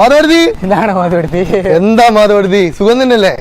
മാധവടുത്തി ഇതാണ് മധുപ്പെടുത്തി എന്താ മാധവടുത്തി സുഖം തന്നെയല്ലേ?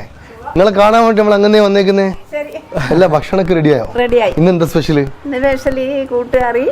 നിങ്ങളെ കാണാൻ വേണ്ടി നമ്മൾ അങ്ങനെ വന്നേക്കുന്നേ? ശരി. എല്ലാ ഭക്ഷണമൊക്കെ റെഡിയായോ? റെഡിയായി. ഇന്ന് എന്താ സ്പെഷ്യൽ? സ്പെഷ്യലി കൂട്ടുകറി.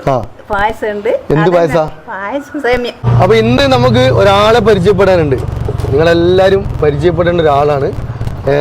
പായസം ഉണ്ട് എന്ത് പായസാ? പായസം അപ്പൊ ഇന്ന് നമുക്ക് ഒരാളെ പരിചയപ്പെടാനുണ്ട്. നിങ്ങളെല്ലാരും പരിചയപ്പെടേണ്ട ഒരാളാണ്.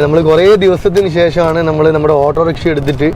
നമ്മൾ കുറേ ദിവസത്തിന് ശേഷമാണ് നമ്മൾ നമ്മുടെ ഓട്ടോറിക്ഷ എടുത്തിട്ട്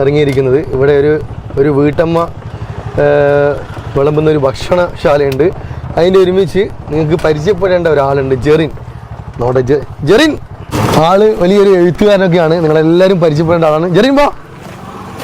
ഇറങ്ങിയിരിക്കുന്നത്. ഇവിടെ ഒരു ഒരു വീട്ടമ്മ വിളമ്പുന്ന ഒരു ഭക്ഷണശാലയുണ്ട്. അതിന്റെ ഒരുമിച്ച് നിങ്ങൾക്ക് പരിചയപ്പെടേണ്ട ഒരാളുണ്ട് ജെറിൻ. നമ്മുടെ ജെ- ജെറിൻ. ആൾ വലിയൊരു എഴുത്തുകാരനൊക്കെയാണ്. നിങ്ങളെല്ലാവരും പരിചയപ്പെടേണ്ട ആളാണ്. ജെറിൻ ബാ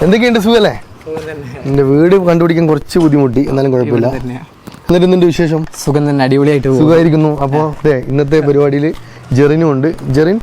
എന്തൊക്കെയുണ്ട്? സുഖല്ലേ? എന്റെ വീട് കണ്ടുപിടിക്കാൻ കുറച്ച് ബുദ്ധിമുട്ടി. എന്നാലും കുഴപ്പമില്ല. എന്നിട്ട് എന്തിന്റെ വിശേഷം? സുഖം തന്നെ. അടിപൊളിയായിട്ട് സുഖമായിരിക്കുന്നു. അപ്പോൾ അതെ ഇന്നത്തെ പരിപാടിയിൽ ജെറിനും ഉണ്ട്. ജെറിൻ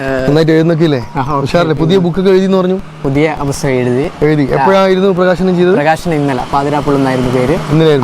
നന്നായിട്ട് എഴുതുന്നൊക്കെയില്ലേ ആ, ഉഷാറല്ലേ? പുതിയ ബുക്കൊക്കെ എഴുതി എന്ന് പറഞ്ഞു? പുതിയ പുസ്തകം എഴുതി. എഴുതി. എപ്പോഴായിരുന്നു പ്രകാശനം ചെയ്തത്? പ്രകാശനം ഇന്നലെ. പാതിരാപ്പുള്ള എന്നായിരുന്നു പേര്.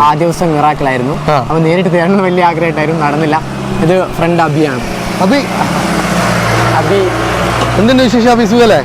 ആദ്യ ദിവസം മിറാക്കിലായിരുന്നു. ആ. അവൻ നേരിട്ട് തേടണം വലിയ ആഗ്രഹമായിട്ടായിരുന്നു നടന്നില്ല. ഇത് ഫ്രണ്ട് അബിയാണ്. അബി. അബി. എന്തുണ്ട് വിശേഷം അഭി സുഖല്ലേ?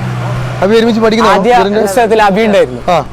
അബി ഒരുമിച്ച് പഠിക്കുന്നു? ആദ്യ? പുസ്തകത്തിൽ അബി ഉണ്ടായിരുന്നു. ആ.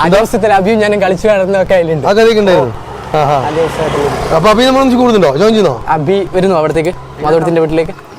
ആദ്യ പുസ്തകത്തിൽ അബിയും ഞാനും കളിച്ചു നടന്നൊക്കെ അതിലുണ്ട്. ആ കഥയൊക്കെ ഉണ്ടായിരുന്നു. ആ ആ. അപ്പൊ അഭി നമ്മൾ ഒന്നിച്ച് കൂടുന്നുണ്ടോ? ജോയിൻ ചെയ്യുന്നോ? അബി വരുന്നു അവിടത്തേക്ക് മധുരത്തിന്റെ വീട്ടിലേക്ക്.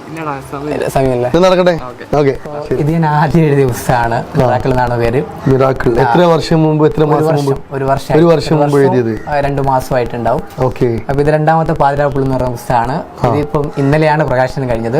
സമയമല്ലേ. ഇത് നടക്കട്ടെ? ഓക്കെ. ഇത് ഞാൻ ആദ്യം എഴുതിയ പുസ്തകമാണ് മിറാക്കിൾ എന്നാണ് പേര്. മിറാക്കിൾ. എത്ര വർഷം മുമ്പ് എത്ര ഒരു മാസം മുമ്പ്? ഒരു വർഷം ഒരു വർഷം മുമ്പ് എഴുതിയത്. ആ, രണ്ട് മാസമായിട്ടുണ്ടാവും. ഓക്കെ. അപ്പൊ ഇത് രണ്ടാമത്തെ എന്ന് പറയുന്ന പുസ്തകമാണ്. ഇതിപ്പം ഇന്നലെയാണ് പ്രകാശനം കഴിഞ്ഞത്.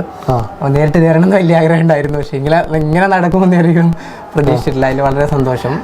നേരിട്ട് തരണമെന്ന് വലിയ ആഗ്രഹം ഉണ്ടായിരുന്നു. പക്ഷെ ഇങ്ങനെ ഇങ്ങനെ നടക്കുമെന്ന് ഒരിക്കലും പ്രതീക്ഷിച്ചിട്ടില്ല. അതിൽ വളരെ സന്തോഷം.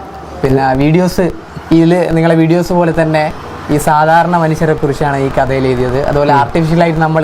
പിന്നെ വീഡിയോസ് ഇതിൽ നിങ്ങളെ വീഡിയോസ് പോലെ തന്നെ ഈ സാധാരണ മനുഷ്യരെ കുറിച്ചാണ് ഈ കഥയിൽ എഴുതിയത്. അതുപോലെ ആർട്ടിഫിഷ്യലായിട്ട് നമ്മൾ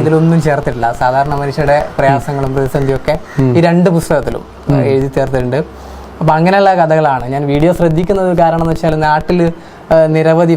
ഇതിലൊന്നും ചേർത്തിട്ടില്ല. സാധാരണ മനുഷ്യരുടെ പ്രയാസങ്ങളും പ്രതിസന്ധിയും ഒക്കെ ഈ രണ്ട് പുസ്തകത്തിലും എഴുതി ചേർത്തിട്ടുണ്ട്. അപ്പൊ അങ്ങനെയുള്ള കഥകളാണ്. ഞാൻ വീഡിയോ ശ്രദ്ധിക്കുന്നത് കാരണം എന്ന് വെച്ചാൽ നാട്ടിൽ നിരവധി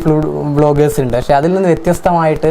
ബ്ലോഗേഴ്സ് ഉണ്ട്. പക്ഷെ അതിൽ നിന്ന് വ്യത്യസ്തമായിട്ട്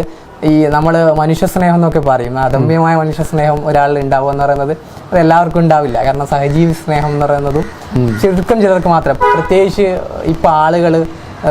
ഈ നമ്മൾ മനുഷ്യ സ്നേഹം എന്നൊക്കെ പറയും. അദമ്യമായ മനുഷ്യ സ്നേഹം ഒരാളിൽ ഉണ്ടാവുക എന്ന് പറയുന്നത് അത് എല്ലാവർക്കും ഉണ്ടാവില്ല. കാരണം സഹജീവി സ്നേഹം എന്ന് പറയുന്നതും ചുരുക്കം ചിലർക്ക് മാത്രം. പ്രത്യേകിച്ച് ഇപ്പൊ ആളുകൾ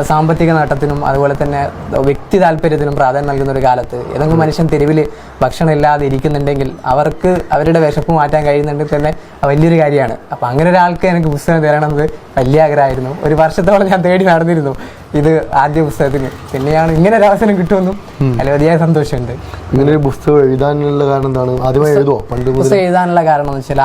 സാമ്പത്തിക നേട്ടത്തിനും അതുപോലെ തന്നെ വ്യക്തി താല്പര്യത്തിനും പ്രാധാന്യം നൽകുന്ന ഒരു കാലത്ത് ഏതെങ്കിലും മനുഷ്യൻ തെരുവിൽ ഭക്ഷണം ഇല്ലാതെ ഇരിക്കുന്നുണ്ടെങ്കിൽ അവർക്ക് അവരുടെ വിശപ്പ് മാറ്റാൻ കഴിയുന്നുണ്ടെങ്കിൽ തന്നെ വലിയൊരു കാര്യമാണ്. അപ്പം അങ്ങനെ ഒരാൾക്ക് എനിക്ക് പുസ്തകം തരണമെന്ന് വലിയ ആഗ്രഹമായിരുന്നു. ഒരു വർഷത്തോളം ഞാൻ തേടി നടന്നിരുന്നു ഇത് ആദ്യ പുസ്തകത്തിന്. പിന്നെയാണ് ഇങ്ങനെ ഒരു അവസരം കിട്ടുമെന്നും അല്ലെ വലിയ സന്തോഷമുണ്ട്. ഇങ്ങനെ ഒരു പുസ്തകം എഴുതാനുള്ള കാരണം എന്താണ്? ആദ്യമായി എഴുതുമോ പണ്ട് പുസ്തകം എഴുതാനുള്ള കാരണം എന്ന് വെച്ചാൽ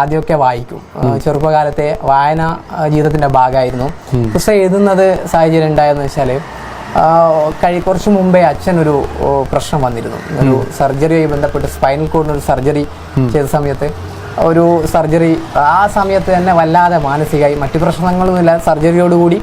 ആദ്യമൊക്കെ വായിക്കും. ചെറുപ്പകാലത്തെ വായന ജീവിതത്തിന്റെ ഭാഗമായിരുന്നു. പുസ്തകം എഴുതുന്നത് സാഹചര്യം ഉണ്ടായെന്ന് വെച്ചാൽ കഴി കുറച്ച് മുമ്പേ അച്ഛൻ ഒരു പ്രശ്നം വന്നിരുന്നു. ഒരു സർജറിയുമായി ബന്ധപ്പെട്ട് സ്പൈനൽ കോഡിന് ഒരു സർജറി ചെയ്ത സമയത്ത് ഒരു സർജറി ആ സമയത്ത് തന്നെ വല്ലാതെ മാനസികമായി മറ്റു പ്രശ്നങ്ങളൊന്നുമില്ല സർജറിയോടുകൂടി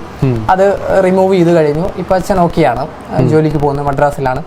അത് റിമൂവ് ചെയ്ത് കഴിഞ്ഞു. ഇപ്പൊ അച്ഛൻ ഓക്കെയാണ്. ജോലിക്ക് പോകുന്നത് മദ്രാസിലാണ്.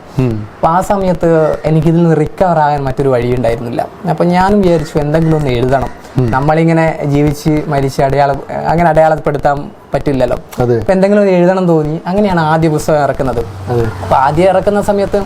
അപ്പൊ ആ സമയത്ത് എനിക്കിതിൽ നിന്ന് റിക്കവർ ആകാൻ മറ്റൊരു വഴി ഉണ്ടായിരുന്നില്ല അപ്പൊ ഞാനും വിചാരിച്ചു എന്തെങ്കിലും ഒന്ന് എഴുതണം. നമ്മളിങ്ങനെ ജീവിച്ച് മരിച്ച് അടയാള അങ്ങനെ അടയാളപ്പെടുത്താൻ പറ്റില്ലല്ലോ. അപ്പൊ എന്തെങ്കിലും ഒന്ന് എഴുതണം തോന്നി. അങ്ങനെയാണ് ആദ്യ പുസ്തകം ഇറക്കുന്നത്. അപ്പൊ ആദ്യം ഇറക്കുന്ന സമയത്ത്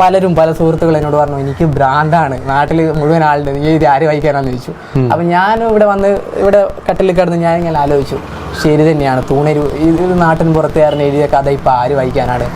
പലരും പല സുഹൃത്തുക്കൾ എന്നോട് പറഞ്ഞു എനിക്ക് ബ്രാൻഡാണ് നാട്ടിൽ മുഴുവൻ ആളുണ്ട്. നീ ഇത് ആര് വായിക്കാനാന്ന് ചോദിച്ചു. അപ്പം ഞാൻ ഇവിടെ വന്ന് ഇവിടെ കട്ടിൽ കിടന്ന് ഞാൻ ഇങ്ങനെ ആലോചിച്ചു. ശരി തന്നെയാണ്. തൂണരു ഇത് നാട്ടിന് പുറത്തുകാരൻ എഴുതിയ കഥ ഇപ്പം ആര് വായിക്കാനാണ്?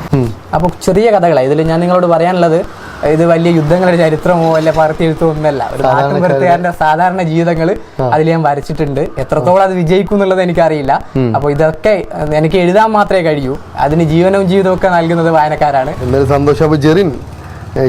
അപ്പോൾ ചെറിയ കഥകളാണ് ഇതിൽ ഞാൻ നിങ്ങളോട് പറയാനുള്ളത് ഇത് വലിയ യുദ്ധങ്ങളുടെ ചരിത്രമോ അല്ലെ പറത്തിയെഴുത്തോ ഒന്നല്ല. ഒരു നാട്ടിൻ സാധാരണ ജീവിതങ്ങൾ അതിൽ ഞാൻ വരച്ചിട്ടുണ്ട്. എത്രത്തോളം അത് വിജയിക്കും എന്നുള്ളത് എനിക്കറിയില്ല. അപ്പൊ ഇതൊക്കെ എനിക്ക് എഴുതാൻ മാത്രമേ കഴിയൂ. അതിന് ജീവനവും ജീവിതവും ഒക്കെ നൽകുന്നത് വായനക്കാരാണ്. എന്തായാലും സന്തോഷം. അപ്പോൾ ജെറിൻ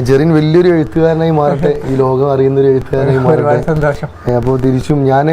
ജെറിൻ വലിയൊരു എഴുത്തുകാരനായി മാറട്ടെ. ഈ ലോകം അറിയുന്ന ഒരു എഴുത്തുകാരനായി മാറട്ടെ. സന്തോഷം. അപ്പോൾ തിരിച്ചും ഞാൻ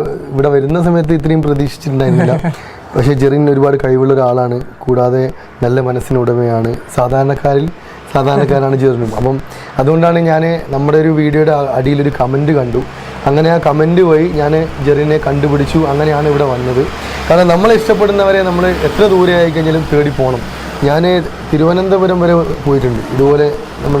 ഇവിടെ വരുന്ന സമയത്ത് ഇത്രയും പ്രതീക്ഷിച്ചിട്ടുണ്ടായിരുന്നില്ല. പക്ഷേ ജെറിൻ ഒരുപാട് കഴിവുള്ള ഒരാളാണ്. കൂടാതെ നല്ല മനസ്സിന് ഉടമയാണ്. സാധാരണക്കാരിൽ സാധാരണക്കാരാണ് ചേർന്നും അപ്പം അതുകൊണ്ടാണ് ഞാൻ നമ്മുടെ ഒരു വീഡിയോയുടെ അടിയിലൊരു കമന്റ് കണ്ടു. അങ്ങനെ ആ കമന്റ് പോയി ഞാൻ ജെറിനെ കണ്ടുപിടിച്ചു. അങ്ങനെയാണ് ഇവിടെ വന്നത്. കാരണം നമ്മൾ ഇഷ്ടപ്പെടുന്നവരെ നമ്മൾ എത്ര ദൂരെ ആയിക്കഴിഞ്ഞാലും തേടി പോകണം ഞാൻ തിരുവനന്തപുരം വരെ പോയിട്ടുണ്ട്. ഇതുപോലെ നമ്മൾ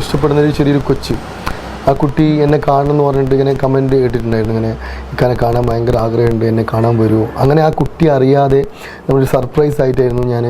ഇഷ്ടപ്പെടുന്ന ഒരു ചെറിയൊരു കൊച്ച്. ആ കുട്ടി എന്നെ കാണണം എന്ന് പറഞ്ഞിട്ട് ഇങ്ങനെ കമന്റ് കേട്ടിട്ടുണ്ടായിരുന്നു ഇങ്ങനെ ഇക്കാനെ കാണാൻ ഭയങ്കര ആഗ്രഹമുണ്ട്. എന്നെ കാണാൻ വരുമോ അങ്ങനെ ആ കുട്ടി അറിയാതെ നമ്മളൊരു സർപ്രൈസ് ആയിട്ടായിരുന്നു ഞാൻ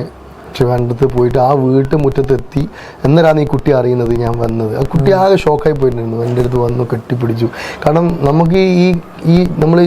ട്രിവാൻഡ്രത്ത് പോയിട്ട് ആ വീട്ട് മുറ്റത്തെത്തി. എന്നാലാണ് ഈ കുട്ടി അറിയുന്നത് ഞാൻ വന്നത്? ആ കുട്ടി ആകെ ഷോക്കായി പോയിട്ടുണ്ടായിരുന്നു. എന്റെ അടുത്ത് വന്നു കെട്ടിപ്പിടിച്ചു. കാരണം നമുക്ക് ഈ ഈ നമ്മൾ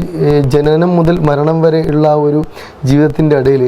ജനനം മുതൽ മരണം വരെ ഉള്ള ആ ഒരു ജീവിതത്തിന്റെ ഇടയിൽ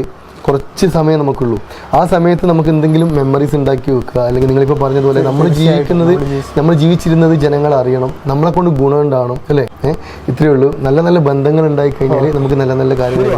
കുറച്ച് സമയം നമുക്കുള്ളൂ. ആ സമയത്ത് നമുക്ക് എന്തെങ്കിലും മെമ്മറീസ് ഉണ്ടാക്കി വെക്കുക അല്ലെങ്കിൽ നിങ്ങളിപ്പോൾ പറഞ്ഞതുപോലെ നമ്മൾ ജീവിക്കുന്നത് നമ്മൾ ജീവിച്ചിരുന്നത് ജനങ്ങൾ അറിയണം. നമ്മളെ കൊണ്ട് ഗുണം ഉണ്ടാവണം അല്ലേ? ഏഹ് ഇത്രയേ ഉള്ളൂ. നല്ല നല്ല ബന്ധങ്ങൾ ഉണ്ടായി കഴിഞ്ഞാൽ നമുക്ക് നല്ല നല്ല കാര്യങ്ങൾ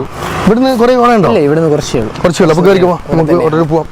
ഇവിടുന്ന് കുറേ ഓണം ഉണ്ടോ? അല്ലേ ഇവിടുന്ന് കുറച്ചേ ഉള്ളൂ. കുറച്ചേ ഉള്ളൂ. അപ്പോൾ കയറിക്കോ നമുക്ക് ഓട്ടോ പോവാം.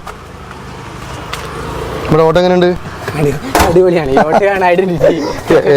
ഇവിടെ ഓട്ടോ എങ്ങനെയുണ്ട്?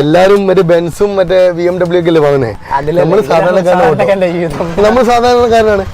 എല്ലാരും മറ്റേ ബെൻസും മറ്റേ ബി എം ഡബ്ല്യു ഒക്കെ അല്ലേ വാങ്ങുന്നേ? നമ്മൾ സാധാരണക്കാരനാണ് നമ്മൾ സാധാരണക്കാരനാണ്?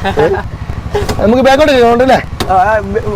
നമുക്ക് ബാക്കോട്ട് ചെയ്യണ്ടല്ലേ ആ,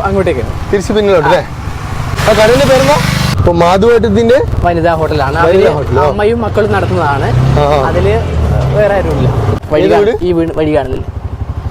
അങ്ങോട്ടേക്ക്. തിരിച്ച് പിന്നിലോട്ട് അല്ലേ? ആ കടലിന്റെ പേരെന്താ? ഇപ്പൊ മാധുവായിട്ടത്തിന്റെ വനിതാ ഹോട്ടലാണ്? അമ്മയും മക്കളും നടത്തുന്നതാണ്. അതിൽ വേറെ ആരുമില്ല. വഴി? ഈ വഴി കാണുന്നില്ല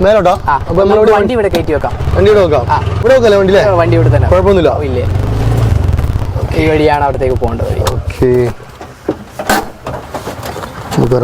മേലോട്ടോ? ആ അപ്പൊ വണ്ടി ഇവിടെ കയറ്റി വെക്കാം. വണ്ടി ഇവിടെ വെക്കാം. ഇവിടെ നോക്കല്ലേ വണ്ടിയിലെ? വണ്ടി ഇവിടെ തന്നെ. കുഴപ്പമൊന്നുമില്ല. ഇല്ലേ. ഈ വഴിയാണ് അവിടത്തേക്ക് പോകേണ്ടത്. ഓക്കെ. നമുക്ക്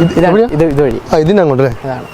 ഇത് ഇതാണ് എവിടെയാ? ഇത് ഇത് വഴി ആ ഇതിന് അങ്ങോട്ടല്ലേ ഇതാണ്.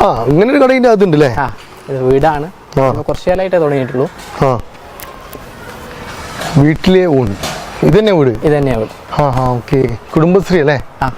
ആ ഇങ്ങനെ ഒരു കട ഇതിന്റെ അകത്തുണ്ട് അല്ലേ ആ ഇത് വീടാണ്. ആ. കുറച്ച് കാലമായിട്ടേ തുടങ്ങിയിട്ടുള്ളൂ. ആ. വീട്ടിലെ ഊണ്. ഇതന്നെ തന്നെ വീട്? ഇത് തന്നെയാണ് വീട്. ആ ആ ഓക്കെ. കുടുംബശ്രീ അല്ലേ? ആ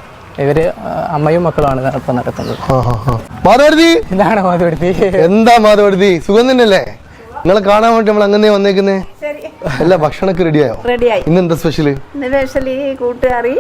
ഇവർ ആ, അമ്മയും മക്കളുമാണ് ഇപ്പം നടത്തുന്നത്. ആ ഇതാണ് മാധുവടുത്തി എന്താ മാധവടുത്തി സുഖം തന്നെയല്ലേ? നിങ്ങളെ കാണാൻ വേണ്ടി നമ്മൾ അങ്ങനെ വന്നേക്കുന്നേ? ശരി എല്ലാ ഭക്ഷണമൊക്കെ റെഡിയായോ റെഡിയായി ഇന്ന് എന്താ സ്പെഷ്യൽ സ്പെഷ്യൽ ഈ കൂട്ടുകറി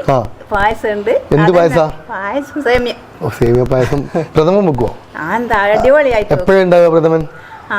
പായസം ഉണ്ട് എന്ത് പായസാ? പായസം സേമിയ. ഓ സേമിയ പായസം. പ്രഥമൻ വെക്കുവോ? ആ എന്താ അടിപൊളിയായിട്ട് വെക്കും. എപ്പോഴുണ്ടാവുക പ്രഥമൻ?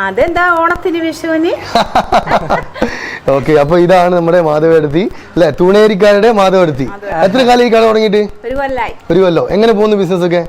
അതെന്താ ഓണത്തിന് വിഷുവിന്? ഓക്കെ അപ്പൊ ഇതാണ് നമ്മുടെ മാധവടുത്തി അല്ലെ തൂണേരിക്കാരുടെ മാധവടുത്തി എത്ര കാലം ഈ കട തുടങ്ങിയിട്ട്? ഒരു കൊല്ലായി. ഒരു കൊല്ലോ. എങ്ങനെ പോകുന്നു ബിസിനസ് ഒക്കെ?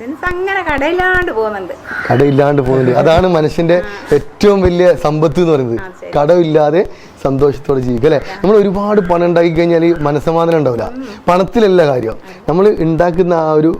ബിസിനസ് അങ്ങനെ പോകുന്നുണ്ട്. കടയില്ലാണ്ട് പോകുന്നുണ്ട്. അതാണ് മനുഷ്യന്റെ ഏറ്റവും വലിയ സമ്പത്ത് എന്ന് പറയുന്നത്. കടമില്ലാതെ സന്തോഷത്തോടെ ജീവിക്കുക അല്ലെ? നമ്മൾ ഒരുപാട് പണം ഉണ്ടാക്കി കഴിഞ്ഞാൽ മനസ്സമാധാനം ഉണ്ടാവില്ല. പണത്തിലല്ല കാര്യം. നമ്മൾ ഉണ്ടാക്കുന്ന ആ ഒരു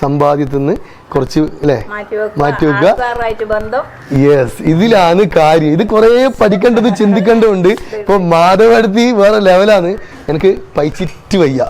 സമ്പാദ്യത്തിൽ നിന്ന് കുറച്ച് അല്ലേ മാറ്റി വെക്കുക മാറ്റി വെക്കുക ആൾക്കാരുമായിട്ട് ബന്ധം. യെസ് ഇതിലാണ് കാര്യം. ഇത് കുറേ പഠിക്കേണ്ടത് ചിന്തിക്കേണ്ടതുണ്ട്. ഇപ്പൊ മാധവടുത്തി വേറെ ലെവലാണ്. എനിക്ക് പൈച്ചിറ്റ് വയ്യ.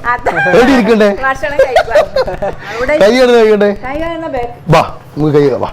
എവിടെ ഇരിക്കണ്ടേ? കൈ എടുത്ത് കഴിക്കണ്ടേ വാ നമുക്ക് കൈ വാ.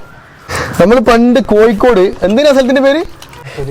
നമ്മൾ പണ്ട് കോഴിക്കോട് എന്തിനാ സ്ഥലത്തിന്റെ പേര്?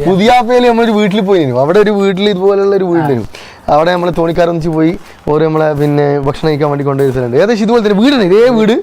പുതിയാപ്പയിൽ നമ്മളൊരു വീട്ടിൽ പോയി അവിടെ ഒരു വീട്ടിൽ ഇതുപോലെയുള്ള ഒരു വീടിനും അവിടെ നമ്മൾ തോണിക്കാരൊന്നിച്ച് പോയി ഓരോ നമ്മളെ പിന്നെ ഭക്ഷണം കഴിക്കാൻ വേണ്ടി കൊണ്ടുവരുന്നുണ്ട് ഏകദേശം ഇതുപോലെ തന്നെ വീടാണ്. ഇതേ വീട്.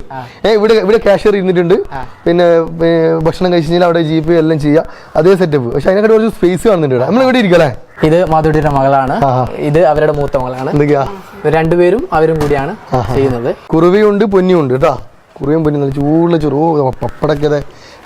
ഏ ഇവിടെ ഇവിടെ ക്യാഷ്യർ ഇരുന്നിട്ടുണ്ട് പിന്നെ ഭക്ഷണം കഴിച്ച് കഴിഞ്ഞാൽ അവിടെ ജീപ്പ് എല്ലാം ചെയ്യാം. അതേ സെറ്റപ്പ് പക്ഷെ അതിനെക്കാട്ട് കുറച്ച് സ്പേസ് കാണുന്നുണ്ട് നമ്മൾ ഇവിടെ ഇരിക്കല്ലേ? ഇത് മാധുടിയുടെ മകളാണ്. ഇത് അവരുടെ മൂത്ത മകളാണ്. രണ്ടുപേരും അവരും കൂടിയാണ് ചെയ്യുന്നത്. കുറവിയുണ്ട് പൊന്നിയുണ്ട്. കേട്ടോ? കുറുവയും പൊന്നി നല്ല ചൂടുള്ള ചെറു. പപ്പടക്കതെ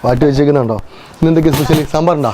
വാട്ടി വെച്ചേക്കുന്നുണ്ടോ? ഇന്ന് എന്തൊക്കെയാ സ്പെഷ്യൽ സാമ്പാർ ഉണ്ടോ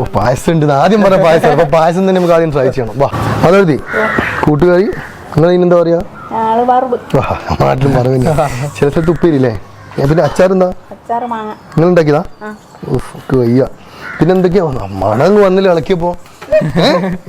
ഓ പായസം ഉണ്ട് ആദ്യം പറഞ്ഞ പായസം. അപ്പൊ പായസം തന്നെ നമുക്ക് ആദ്യം ട്രൈ ചെയ്യണം. വാ അതെഴുതി കൂട്ടുകാരി നിങ്ങൾ ഇതിനെന്താ പറയാ? നാട്ടിലും പറയുന്നില്ല ചില സ്ഥലത്ത് ഉപ്പേരില്ലേ പിന്നെ അച്ചാറെന്താ? നിങ്ങൾ ഉണ്ടാക്കിയതാ? വയ്യ. പിന്നെ എന്തൊക്കെയാ? മണങ്ങ് വന്നില്ല ഇളക്കിയപ്പോ?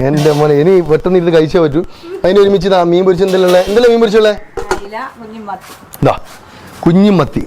എന്റെ മോനെ ഇനി പെട്ടെന്ന് ഇരുന്ന് കഴിച്ചേ പറ്റൂ. അതിന് ഒരുമിച്ച് മീൻ പൊരിച്ച എന്തെല്ലാം എന്തെല്ലാം മീൻ പൊരിച്ചുള്ളേ അയില കുഞ്ഞും മത്തി.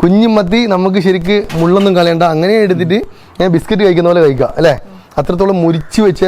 കുഞ്ഞിമത്തി കുഞ്ഞിമത്തി നമുക്ക് ശരിക്ക് മുള്ളൊന്നും കളയണ്ട. അങ്ങനെ എടുത്തിട്ട് ഞാൻ ബിസ്ക്കറ്റ് കഴിക്കുന്ന പോലെ കഴിക്കുക അല്ലേ? അത്രത്തോളം മുരിച്ച് വെച്ച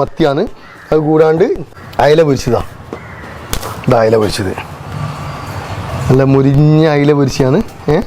മത്തിയാണ്. അത് കൂടാണ്ട് അയല പൊരിച്ചതാണ് ഇതാ അയല പൊരിച്ചത്. നല്ല മുരിഞ്ഞ അയില പൊരിച്ചതാണ് ഏ?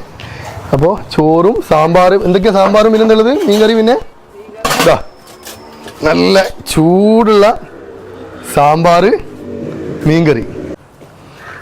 അപ്പോൾ ചോറും സാമ്പാറും എന്തൊക്കെയാ സാമ്പാറും പിന്നെ എന്തുള്ളത് മീൻകറി പിന്നെ? ഇതാ നല്ല ചൂടുള്ള സാമ്പാർ മീൻകറി.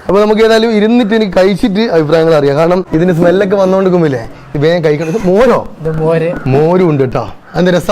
അപ്പോൾ നമുക്ക് ഏതായാലും ഇരുന്നിട്ട് ഇനി കഴിച്ചിട്ട് അഭിപ്രായങ്ങൾ അറിയാം. കാരണം ഇതിന് സ്മെല്ലൊക്കെ വന്നുകൊണ്ടിരിക്കുമ്പില്ലേ വേഗം കഴിക്കണം. ഇത് മോരോ ഇത് മോര്. മോരും ഉണ്ട് കേട്ടോ എന്ത് രസ?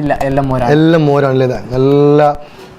ഇല്ല എല്ലാം മോരാ എല്ലാം മോരാണല്ലേ ഇതാ? നല്ല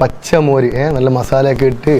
പച്ച മോര് ഏഹ് നല്ല മസാലയൊക്കെ ഇട്ട്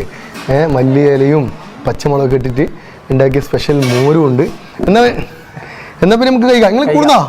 ഏഹ് മല്ലിയിലയും പച്ചമുളകൊക്കെ ഇട്ടിട്ട് ഉണ്ടാക്കിയ സ്പെഷ്യൽ മോരും ഉണ്ട്. എന്നാ എന്നാ പിന്നെ നമുക്ക് കഴിക്കാം. നിങ്ങൾ കൂടുന്നോ?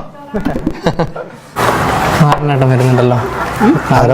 നാരനട്ടം വരുന്നുണ്ടല്ലോ.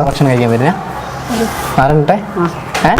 ഭക്ഷണം കഴിക്കാൻ വരുന്നേ? നാരനട്ടെ ഏ?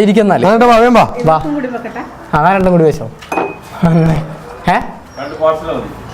ഇരിക്കുന്നാലേ. എന്നിട്ട് വാ ആ നാരണ്ടം കൂടി വെച്ചോ. ഏ?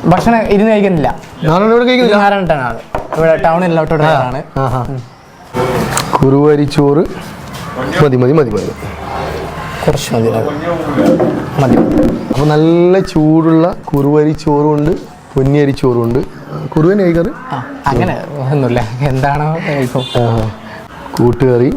ഭക്ഷണം ഇരുന്ന് കഴിക്കുന്നില്ല. നാളെ ഇവിടെ ഇവിടെ ടൗണിലോട്ടോട്ടാണ് ആഹാ. മതി മതി മതി മതി. കുറച്ച് മതി മതി. അപ്പോൾ നല്ല ചൂടുള്ള കുറുവരി ചോറുണ്ട് പൊന്നിയരി ചോറുണ്ട്. കുറുവൻ കഴിക്കാറ്? അങ്ങനെ ഒന്നുമില്ല. എന്താണോ കഴിക്കും. കൂട്ടുകറി.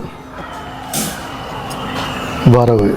വറവ്.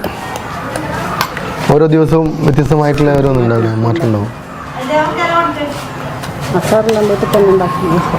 ഓരോ ദിവസവും വ്യത്യസ്തമായിട്ടുള്ള ഓരോന്നും ഉണ്ടാവില്ല? മാറ്റം ഉണ്ടാവും.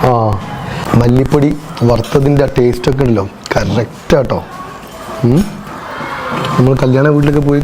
ആ. മല്ലിപ്പൊടി വറുത്തതിന്റെ ആ ടേസ്റ്റൊക്കെ ഉണ്ടല്ലോ. കറക്റ്റ് ആട്ടോ. നമ്മൾ കല്യാണ വീട്ടിലൊക്കെ പോയി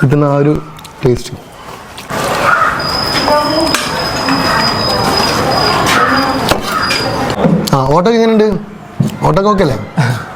കിട്ടുന്ന ആ ഒരു ടേസ്റ്റ് ആ ഓട്ടോ എങ്ങനെയുണ്ട്? ഓട്ടോക്ക് ഓക്കെ അല്ലേ?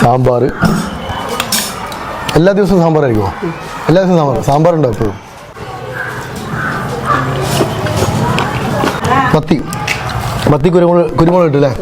സാമ്പാർ. എല്ലാ ദിവസവും സാമ്പാർ ആയിരിക്കുമോ? എല്ലാ ദിവസവും സാമ്പാർ. സാമ്പാറുണ്ടോ എപ്പോഴും? മത്തി. മത്തി കുരുമുളക് കുരുമുളക് ഇട്ടു അല്ലേ?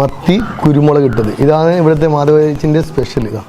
മത്തി കുരുമുളക് ഇട്ടത് ഇതാണ് ഇവിടുത്തെ മാധവച്ചിന്റെ സ്പെഷ്യൽ ഇതാ.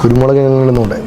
കുരുമുളക് ഞങ്ങളുണ്ട്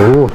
ഓ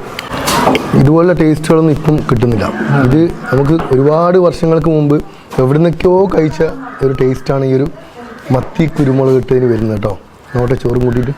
ഇതുപോലുള്ള ടേസ്റ്റുകളൊന്നും ഇപ്പം കിട്ടുന്നില്ല. ഇത് നമുക്ക് ഒരുപാട് വർഷങ്ങൾക്ക് മുമ്പ് എവിടെ നിന്നൊക്കെയോ കഴിച്ച ഒരു ടേസ്റ്റാണ് ഈ ഒരു മത്തി കുരുമുളക് ഇട്ടതിന് വരുന്നത് കേട്ടോ നോട്ടെ ചോറും കൂട്ടിയിട്ട്.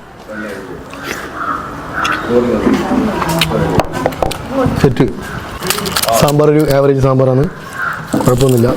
സെറ്റ് സാമ്പാർ ഒരു ആവറേജ് സാമ്പാറാണ്. കുഴപ്പമൊന്നുമില്ല.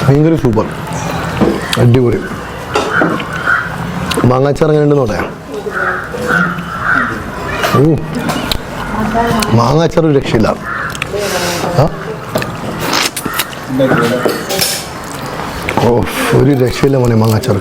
ഭയങ്കര സൂപ്പർ അടിപൊളി. മാങ്ങാച്ചാർ അങ്ങനെ ഉണ്ടെന്ന് പറയാം ഓ മാങ്ങാച്ചാർ ഒരു രക്ഷയില്ല ആ? ഓ ഒരു രക്ഷയില്ല മോനെ മാങ്ങാച്ചാർ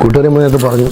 കൂട്ടുകാരെ അത് പറഞ്ഞു.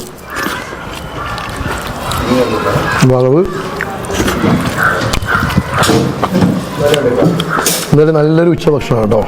വളവ് എന്തായാലും നല്ലൊരു ഉച്ചഭക്ഷണം കേട്ടോ.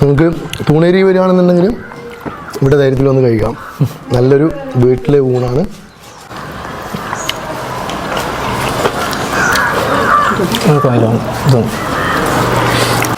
നിങ്ങൾക്ക് തൂണേരി വരികയാണെന്നുണ്ടെങ്കിൽ ഇവിടെ ധൈര്യത്തിൽ വന്ന് കഴിക്കാം. നല്ലൊരു വീട്ടിലെ ഊണാണ്.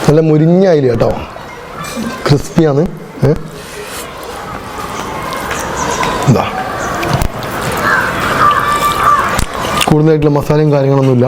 നല്ല മുരിഞ്ഞ അയില കേട്ടോ. ക്രിസ്പിയാണ്. എന്താ കൂടുതലായിട്ടുള്ള മസാലയും കാര്യങ്ങളൊന്നുമില്ല.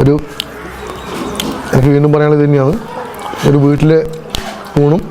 ഒരു എനിക്ക് വീണ്ടും പറയാനുള്ളത് തന്നെയാണ്. ഒരു വീട്ടിലെ ഊണും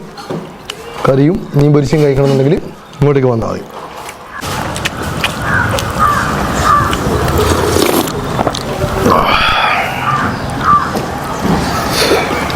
കറിയും മീൻ പൊരിച്ചും കഴിക്കണമെന്നുണ്ടെങ്കിൽ ഇങ്ങോട്ടേക്ക് വന്നാൽ മതി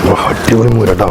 ഓ, അടിപൊളി മൂരട്ടോ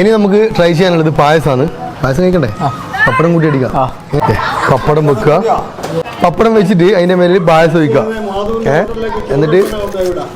ഇനി നമുക്ക് ട്രൈ ചെയ്യാനുള്ളത് പായസമാണ് പായസം കഴിക്കണ്ടേ? പപ്പടം കൂട്ടി അടിക്കാം. പപ്പടം വെക്കുക. പപ്പടം വെച്ചിട്ട് അതിന്റെ മേലിൽ പായസം ഒഴിക്കുക. ഏ എന്നിട്ട്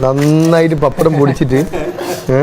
നന്നായിട്ട് പപ്പടം പൊടിച്ചിട്ട് ഏ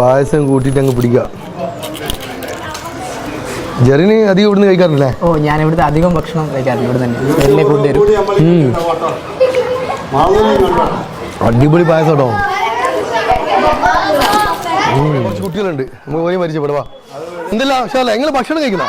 പായസം കൂട്ടിയിട്ട് അങ്ങ് പിടിക്കുക. ജെറിന് അധികം ഇവിടുന്ന് കഴിക്കാറില്ലേ ഓ ഞാൻ ഇവിടുത്തെ അധികം ഭക്ഷണം കഴിക്കാറില്ല. ഇവിടെ തന്നെ. എന്നെ കൊണ്ടുവരും അടിപൊളി പായസം കേട്ടോ കുറച്ച് കുട്ടികളുണ്ട്. നമുക്ക് പോയി മരിച്ചപ്പെടുവാ എന്തല്ല ഷാല നിങ്ങൾ ഭക്ഷണം കഴിക്കണോ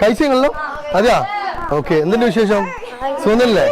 കഴിച്ചോ അതെയാ? ഓക്കെ എന്തിന്റെ വിശേഷം? സുഖന്നല്ലേ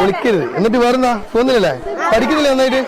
വിളിക്കരുത്. എന്നിട്ട് വേറെന്താ? സുഖന്നില്ലല്ലേ പഠിക്കുന്നില്ലേ നന്നായിട്ട്?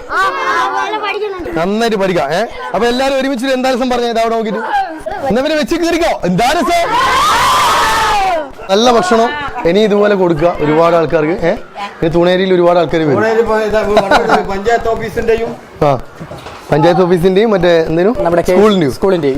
നന്നായിട്ട് പഠിക്കാം ഏ? അപ്പൊ എല്ലാരും ഒരുമിച്ച് എന്താ രസം പറഞ്ഞ? അവിടെ നോക്കിട്ട് എന്നാ പിന്നെ വെച്ച് കയറിക്കോ. എന്താ രസം? നല്ല ഭക്ഷണം. ഇനി ഇതുപോലെ കൊടുക്കുക. ഒരുപാട് ആൾക്കാർക്ക് ഏഹ് തുണേരിയിൽ ഒരുപാട് ആൾക്കാർ വരും. പഞ്ചായത്ത് ഓഫീസിന്റെയും ആ. പഞ്ചായത്ത് ഓഫീസിന്റെയും മറ്റേ എന്തെങ്കിലും സ്കൂളിന്റെയും സ്കൂളിന്റെ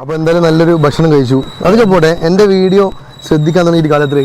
അപ്പൊ എന്തായാലും നല്ലൊരു ഭക്ഷണം കഴിച്ചു. അതൊക്കെ പോട്ടെ എന്റെ വീഡിയോ ശ്രദ്ധിക്കാൻ തുടങ്ങി കാലത്രേ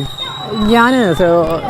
ഞാൻ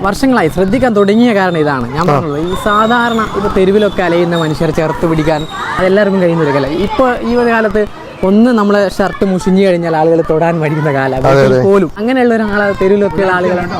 വർഷങ്ങളായി ശ്രദ്ധിക്കാൻ തുടങ്ങിയ കാരണം ഇതാണ്. ഞാൻ പറഞ്ഞത് ഈ സാധാരണ ഇപ്പൊ തെരുവിലൊക്കെ അലയുന്ന മനുഷ്യരെ ചേർത്ത് പിടിക്കാൻ അതെല്ലാവർക്കും കഴിയുന്നൊരു കല. ഇപ്പൊ ഈ ഒരു കാലത്ത് ഒന്ന് നമ്മളെ ഷർട്ട് മുഷിഞ്ഞു കഴിഞ്ഞാൽ ആളുകൾ തൊടാൻ മടിക്കുന്ന കാലം. പോലും. അങ്ങനെയുള്ള ഒരാളെ തെരുവിലൊക്കെയുള്ള ആളുകളുണ്ടോ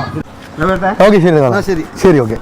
ഓക്കെ. ശരി ശരി. ശരി ഓക്കെ.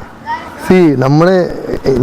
സി നമ്മളെ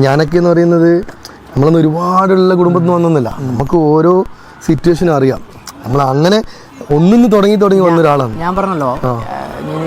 ഞാനൊക്കെ എന്ന് പറയുന്നത് നമ്മളൊന്നും ഒരുപാടുള്ള കുടുംബത്തിൽ നിന്ന് വന്നൊന്നുമില്ല നമുക്ക് ഓരോ സിറ്റുവേഷനും അറിയാം. നമ്മൾ അങ്ങനെ ഒന്നിന്ന് തുടങ്ങി തുടങ്ങി വന്ന ഒരാളാണ് ഞാൻ പറഞ്ഞല്ലോ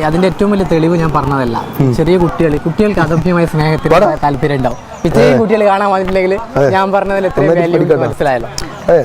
അതിന്റെ ഏറ്റവും വലിയ തെളിവ് ഞാൻ പറഞ്ഞതല്ല. ചെറിയ കുട്ടികൾ കുട്ടികൾക്ക് അസഭ്യമായ സ്നേഹത്തിന് താല്പര്യം ഉണ്ടാവും ഇത്രയും കുട്ടികൾ കാണാൻ വന്നിട്ടില്ലെങ്കിൽ ഞാൻ പറഞ്ഞതിൽ എത്രയും വാല്യൂ മനസ്സിലായല്ലോ.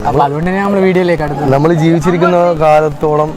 അപ്പൊ അതുകൊണ്ട് തന്നെ നമ്മൾ വീഡിയോയിലേക്ക് നമ്മൾ ജീവിച്ചിരിക്കുന്ന കാലത്തോളം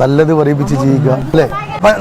നല്ലത് പറയിപ്പിച്ച് ജീവിക്കുക അല്ലേ?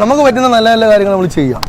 നമുക്ക് പറ്റുന്ന നല്ല നല്ല കാര്യങ്ങൾ നമ്മൾ ചെയ്യാം.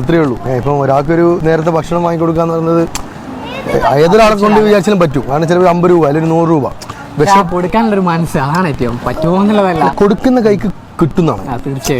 അത്രേ ഉള്ളൂ. ഇപ്പം ഒരാൾക്കൊരു നേരത്തെ ഭക്ഷണം വാങ്ങിക്കൊടുക്കുക എന്ന് പറയുന്നത് ഏതൊരാളെ കൊണ്ട് വിചാരിച്ചാലും പറ്റും. കാരണം ചിലപ്പോൾ അമ്പത് രൂപ അല്ലെങ്കിൽ നൂറ് രൂപ. പക്ഷെ കൊടുക്കാനുള്ള ഒരു മനസ്സ് അതാണ് ഏറ്റവും പറ്റുമോ എന്നുള്ളതല്ല. കൊടുക്കുന്ന കൈക്ക് കിട്ടുന്നതാണ്.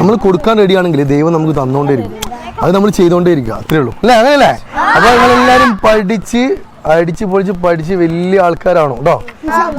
നമ്മൾ കൊടുക്കാൻ റെഡിയാണെങ്കിൽ ദൈവം നമുക്ക് തന്നുകൊണ്ടേയിരിക്കും അത് നമ്മൾ ചെയ്തുകൊണ്ടേയിരിക്കുക അത്രേ ഉള്ളൂ. അല്ലേ? അങ്ങനെയല്ലേ? അപ്പൊ നിങ്ങളെല്ലാരും പഠിച്ച് അടിച്ച് പൊളിച്ച് പഠിച്ച് വലിയ ആൾക്കാരാണോ കേട്ടോ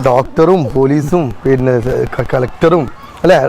ഡോക്ടറും പോലീസും പിന്നെ കളക്ടറും അല്ലേ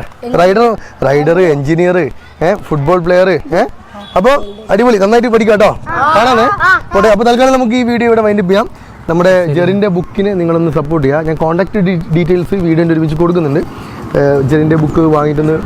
റൈഡർ റൈഡർ എഞ്ചിനീയർ ഏഹ് ഫുട്ബോൾ പ്ലെയർ ഏഹ് അപ്പോൾ അടിപൊളി നന്നായിട്ട് പഠിക്കാം കേട്ടോ കാണാനേ പോട്ടെ അപ്പോൾ തൽക്കാലം നമുക്ക് ഈ വീഡിയോ ഇവിടെ വൈൻഡപ്പ് ചെയ്യാം നമ്മുടെ ജെറിന്റെ ബുക്കിന് നിങ്ങളൊന്ന് സപ്പോർട്ട് ചെയ്യുക ഞാൻ കോൺടാക്ട് ഡീറ്റെയിൽസ് വീഡിയോന്റെ ഒരുമിച്ച് കൊടുക്കുന്നുണ്ട് ജെറിന്റെ ജെറിന്റെ ബുക്ക് വാങ്ങിയിട്ടൊന്ന്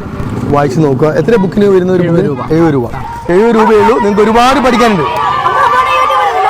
വായിച്ചു നോക്കുക എത്ര ബുക്കിന് വരുന്ന ഒരു ഏഴ് എഴുപത് രൂപ എഴുപത് രൂപയേ ഉള്ളൂ നിങ്ങൾക്ക് ഒരുപാട് പഠിക്കാനുണ്ട്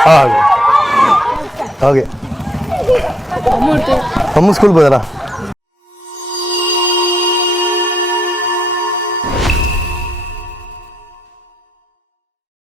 ആ ఓకే అమ్మ స్కూల్ పోతారా